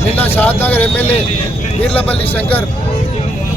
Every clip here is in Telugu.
నిన్న షాద్నగర్ ఎమ్మెల్యే వీర్లపల్లి శంకర్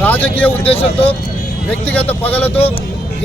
రాజకీయ ఉద్దేశంతో వ్యక్తిగత పగలతో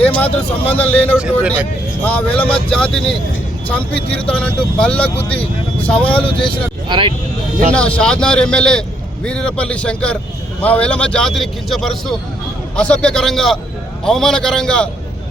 ఏమాత్రం సంబంధం లేనటువంటి మా వెలమ జాతిని చంపి తీరుతానంటూ బల్ల గుద్ది సవాలు చేసిన నిన్న షాద్నగర్ ఎమ్మెల్యే వీరపల్లి శంకర్ మా వెలమ జాతిని కించపరుస్తూ అసభ్యకరంగా అవమానకరంగా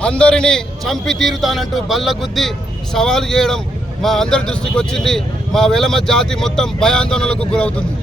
అందరినీ చంపి తీరుతానంటూ బల్ల గుద్ది సవాలు చేయడం మా అందరి దృష్టికి వచ్చింది. మా వెలమ జాతి మొత్తం భయాందోళనలకు గురవుతుంది.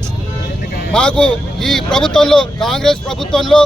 మాకు ఈ ప్రభుత్వంలో కాంగ్రెస్ ప్రభుత్వంలో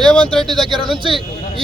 రేవంత్ రెడ్డి దగ్గర నుంచి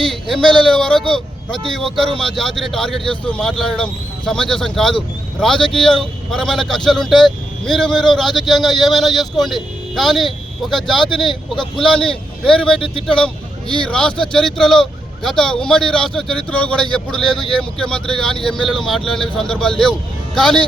ఈ ఎమ్మెల్యేల వరకు ప్రతి ఒక్కరూ మా జాతిని టార్గెట్ చేస్తూ మాట్లాడడం సమంజసం కాదు. రాజకీయ పరమైన కక్షలుంటే మీరు మీరు రాజకీయంగా ఏమైనా చేసుకోండి. కానీ ఒక జాతిని ఒక కులాన్ని పేరు పెట్టి తిట్టడం ఈ రాష్ట్ర చరిత్రలో గత ఉమ్మడి రాష్ట్ర చరిత్రలో కూడా ఎప్పుడు లేదు ఏ ముఖ్యమంత్రి కానీ ఎమ్మెల్యేలు మాట్లాడిన సందర్భాలు లేవు. కానీ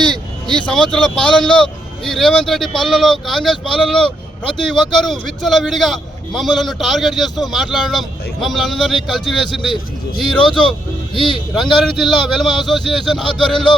ఈ ఈ సంవత్సరాల పాలనలో ఈ రేవంత్ రెడ్డి పాలనలో కాంగ్రెస్ పాలనలో ప్రతి ఒక్కరూ విచ్చల విడిగా మమ్మలను టార్గెట్ చేస్తూ మాట్లాడడం మమ్మల్ని అందరినీ కలిసివేసింది ఈరోజు ఈ రంగారెడ్డి జిల్లా వెలమ అసోసియేషన్ ఆధ్వర్యంలో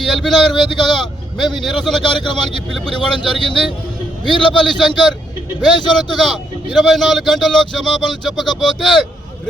ఈ ఎల్బీ నగర్ వేదికగా మేము ఈ నిరసన కార్యక్రమానికి పిలుపునివ్వడం జరిగింది. వీర్లపల్లి శంకర్ బేషరతుగా ఇరవై నాలుగు గంటల్లో క్షమాపణలు చెప్పకపోతే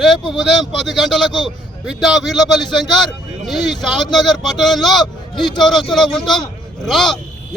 రేపు ఉదయం పది గంటలకు బిడ్డ వీర్లపల్లి శంకర్ నీ షాద్నగర్ పట్టణంలో నీ చౌరస్తులో ఉంటాం. రా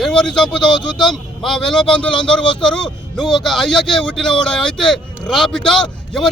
ఎవరిని చంపుతావో చూద్దాం. మా వెలమ బంధువులు అందరూ వస్తారు. నువ్వు ఒక అయ్యకే పుట్టినవాడు అయితే రా బిడ్డ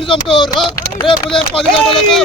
చంపుతావో రా. రేపు ఉదయం పది గంటలకు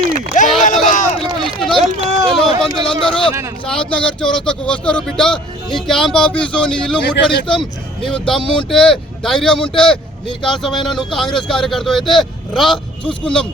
బంధువులందరూ షాద్ నగర్ చౌరస్తకు వస్తారు బిడ్డ. నీ క్యాంప్ ఆఫీసు నీ ఇల్లు ముట్టడిస్తాం. నీవు దమ్ము ఉంటే ధైర్యం ఉంటే నీ కాసమైన నువ్వు కాంగ్రెస్ కార్యకర్త అయితే రా చూసుకుందాం.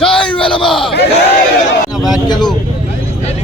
జై వెలమా వ్యాఖ్యలు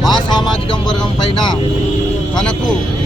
మా సామాజిక వర్గం పైన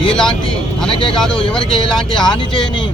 ఎలాంటి తనకే కాదు ఎవరికి ఎలాంటి హాని చేయని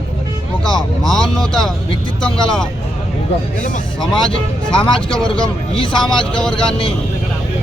ఒక మహోన్నత వ్యక్తిత్వం గల సమాజ సామాజిక వర్గం ఈ సామాజిక వర్గాన్ని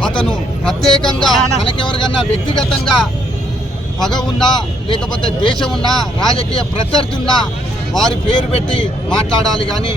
అతను ప్రత్యేకంగా తనకెవరికన్నా వ్యక్తిగతంగా పగ ఉన్నా లేకపోతే దేశం ఉన్నా రాజకీయ ప్రత్యర్థి ఉన్నా వారి పేరు పెట్టి మాట్లాడాలి కానీ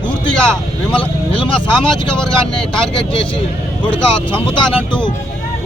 పూర్తిగా విమల నిలమ సామాజిక వర్గాన్ని టార్గెట్ చేసి కొడుక చంపుతానంటూ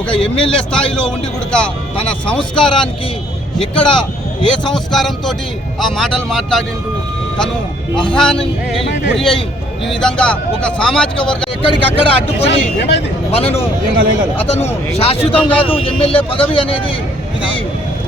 ఒక ఎమ్మెల్యే స్థాయిలో ఉండి కొడుక తన సంస్కారానికి ఎక్కడ ఏ సంస్కారంతో ఆ మాటలు మాట్లాడిండు తను అహానికి గురి అయి ఈ విధంగా ఒక సామాజిక వర్గం ఎక్కడికక్కడ అడ్డుకొని మనను అతను శాశ్వతం కాదు ఎమ్మెల్యే పదవి అనేది ఇది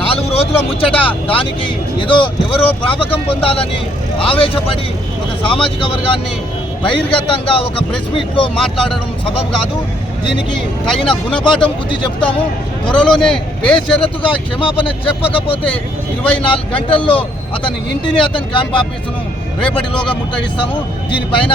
నాలుగు రోజుల ముచ్చట. దానికి ఏదో ఎవరో ప్రాపకం పొందాలని ఆవేశపడి ఒక సామాజిక వర్గాన్ని బహిర్గతంగా ఒక ప్రెస్ మీట్లో మాట్లాడడం సబబు కాదు. దీనికి తగిన గుణపాఠం బుద్ధి చెప్తాము. త్వరలోనే బేషరతుగా క్షమాపణ చెప్పకపోతే ఇరవై నాలుగు గంటల్లో అతని ఇంటిని అతని క్యాంప్ ఆఫీసును రేపటిలోగా ముట్టడిస్తాము. దీనిపైన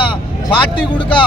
పార్టీ కూడా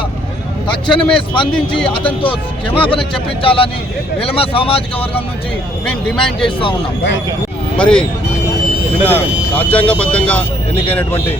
తక్షణమే స్పందించి అతనితో క్షమాపణ చెప్పించాలని వెలమ సామాజిక వర్గం నుంచి మేము డిమాండ్ చేస్తూ ఉన్నాం. మరి రాజ్యాంగబద్ధంగా ఎన్నికైనటువంటి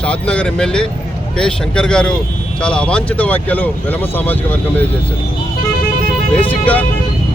షాద్నగర్ ఎమ్మెల్యే కె శంకర్ గారు చాలా అవాంఛిత వ్యాఖ్యలు వెలమ సామాజిక వర్గం మీద చేశారు. బేసిక్గా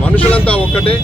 మనుషులంతా ఒక్కటే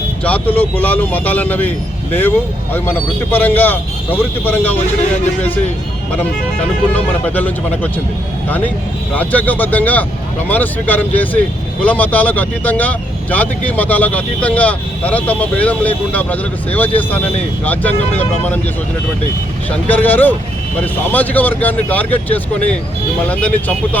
జాతులు కులాలు మతాలు అన్నవి లేవు. అవి మన వృత్తిపరంగా ప్రవృత్తిపరంగా వచ్చినాయి అని చెప్పేసి మనం కనుక్కున్నాం మన పెద్దల నుంచి మనకు వచ్చింది కానీ రాజ్యాంగబద్ధంగా ప్రమాణ స్వీకారం చేసి కుల మతాలకు అతీతంగా జాతికి మతాలకు అతీతంగా తరతమ భేదం లేకుండా ప్రజలకు సేవ చేస్తానని రాజ్యాంగం మీద ప్రమాణం చేసి వచ్చినటువంటి శంకర్ గారు మరి సామాజిక వర్గాన్ని టార్గెట్ చేసుకొని మిమ్మల్ని అందరినీ చంపుతా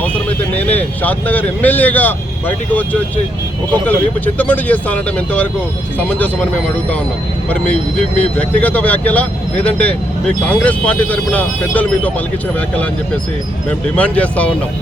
అవసరమైతే నేనే షాద్నగర్ ఎమ్మెల్యేగా బయటికి వచ్చి వచ్చి ఒక్కొక్కరు వీపు చింతమండు చేస్తానటం ఎంతవరకు సమంజసం అని మేము అడుగుతా ఉన్నాం. మరి మీ ఇది మీ వ్యక్తిగత వ్యాఖ్యల? లేదంటే మీ కాంగ్రెస్ పార్టీ తరపున పెద్దలు మీతో పలికించిన వ్యాఖ్యల అని చెప్పేసి మేము డిమాండ్ చేస్తా ఉన్నాం.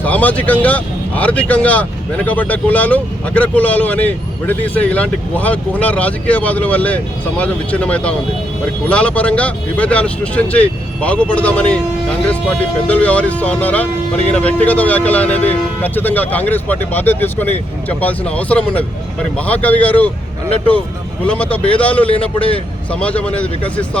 సామాజికంగా ఆర్థికంగా వెనుకబడ్డ కులాలు అగ్ర కులాలు అని విడదీసే ఇలాంటి కుహ కుహన రాజకీయవాదుల వల్లే సమాజం విచ్ఛిన్నమవుతా ఉంది. మరి కులాల పరంగా విభేదాలు సృష్టించి బాగుపడదామని కాంగ్రెస్ పార్టీ పెద్దలు వ్యవహరిస్తూ ఉన్నారా? మరి ఈయన వ్యక్తిగత వ్యాఖ్యలు అనేది ఖచ్చితంగా కాంగ్రెస్ పార్టీ బాధ్యత తీసుకొని చెప్పాల్సిన అవసరం ఉన్నది. మరి మహాకవి గారు అన్నట్టు కులమత భేదాలు లేనప్పుడే సమాజం అనేది వికసిస్తూ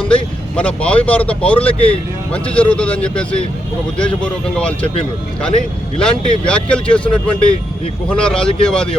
ఉంది. మన భావి భారత పౌరులకి మంచి జరుగుతుందని చెప్పేసి ఒక ఉద్దేశపూర్వకంగా వాళ్ళు చెప్పిండ్రు కానీ ఇలాంటి వ్యాఖ్యలు చేస్తున్నటువంటి ఈ కుహన రాజకీయవాది